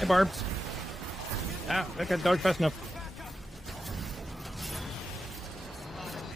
Hey, Barbs. Ah, that got dodged fast enough.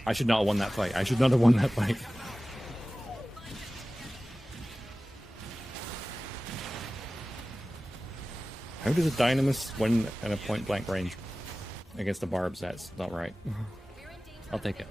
I should not have won that fight. I should not have won that fight. How does a Dynames win at a point blank range against the Barbs? That's not right. I'll take it.